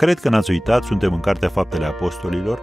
Cred că n-ați uitat, suntem în Cartea Faptele Apostolilor,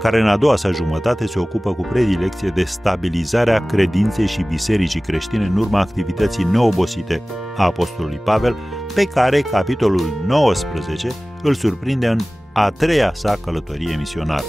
care în a doua sa jumătate se ocupă cu predilecție de stabilizarea credinței și bisericii creștine în urma activității neobosite a Apostolului Pavel, pe care capitolul 19 îl surprinde în a treia sa călătorie misionară.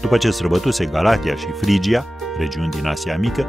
După ce străbătuse Galatia și Frigia, regiuni din Asia Mică,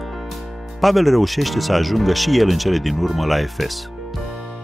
Pavel reușește să ajungă și el în cele din urmă la Efes,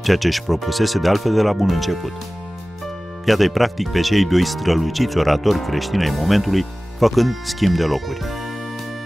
ceea ce își propusese de altfel de la bun început. Iată-i practic pe cei doi străluciți oratori creștini ai momentului, făcând schimb de locuri.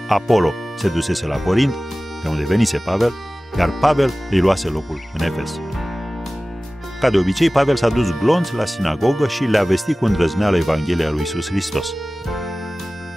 Apollo se dusese la Corint, de unde venise Pavel, iar Pavel îi luase locul în Efes. Ca de obicei, Pavel s-a dus glonț la sinagogă și le-a vestit cu îndrăzneală Evanghelia lui Isus Hristos.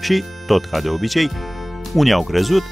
Și, tot ca de obicei, unii au crezut,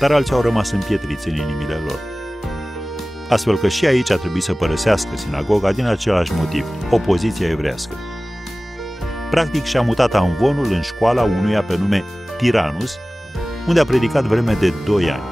dar alții au rămas împietriți în inimile lor. Astfel că și aici a trebuit să părăsească sinagoga din același motiv, opoziția evrească. Practic și-a mutat amvonul în școala unuia pe nume Tiranus, unde a predicat vreme de 2 ani.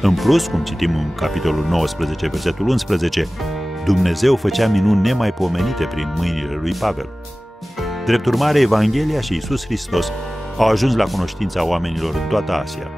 În plus, cum citim în capitolul 19, versetul 11, Dumnezeu făcea minuni nemaipomenite prin mâinile lui Pavel. Drept urmare, Evanghelia și Isus Hristos au ajuns la cunoștința oamenilor în toată Asia.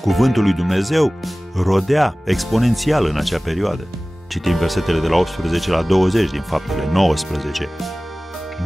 Cuvântul lui Dumnezeu rodea exponențial în acea perioadă. Citim versetele de la 18 la 20 din faptele 19.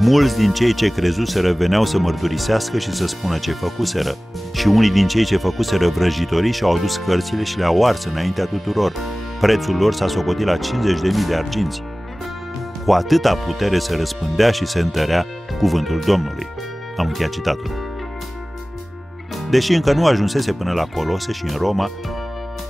Mulți din cei ce crezuseră veneau să mărturisească și să spună ce făcuseră. Și unii din cei ce făcuseră vrăjitorii și-au adus cărțile și le-au ars înaintea tuturor. Prețul lor s-a socotit la 50.000 de arginți. Cu atâta putere se răspândea și se întărea cuvântul Domnului. Am încheiat citatul. Deși încă nu ajunsese până la Colose și în Roma,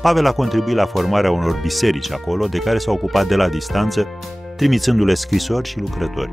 Pavel a contribuit la formarea unor biserici acolo, de care s-a ocupat de la distanță, trimițându-le scrisori și lucrători.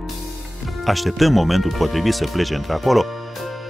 Așteptând momentul potrivit să plece într-acolo,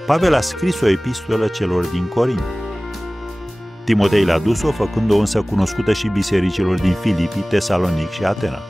Pavel a scris o epistolă celor din Corint. Timotei l-a dus-o, făcând-o însă cunoscută și bisericilor din Filipi, Tesalonic și Atena.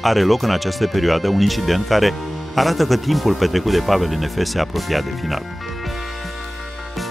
Are loc în această perioadă un incident care arată că timpul petrecut de Pavel în Efes se apropia de final.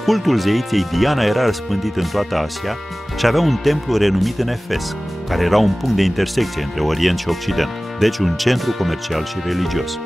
Cultul zeiței Diana era răspândit în toată Asia și avea un templu renumit în Efes, care era un punct de intersecție între Orient și Occident, deci un centru comercial și religios.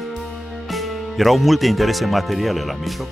Erau multe interese materiale la mijloc,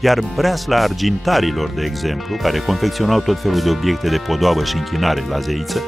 iar breasla argintarilor, de exemplu, care confecționau tot felul de obiecte de podoabă și închinare la zeiță,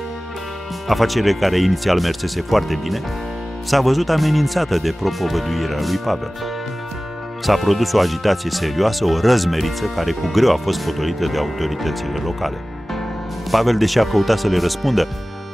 afacere care inițial mersese foarte bine, s-a văzut amenințată de propovăduirea lui Pavel. S-a produs o agitație serioasă, o răzmeriță care cu greu a fost potolită de autoritățile locale. Pavel, deși a căutat să le răspundă,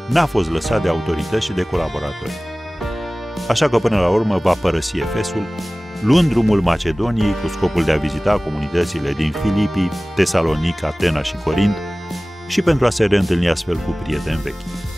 n-a fost lăsat de autorități și de colaboratori. Așa că până la urmă va părăsi Efesul, luând drumul Macedoniei cu scopul de a vizita comunitățile din Filipii, Tesalonic, Atena și Corint și pentru a se reîntâlni astfel cu prieteni vechi.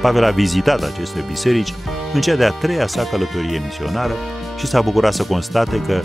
Pavel a vizitat aceste biserici în cea de-a treia sa călătorie misionară și s-a bucurat să constate că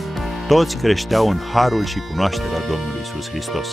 toți creșteau în harul și cunoașterea Domnului Isus Hristos.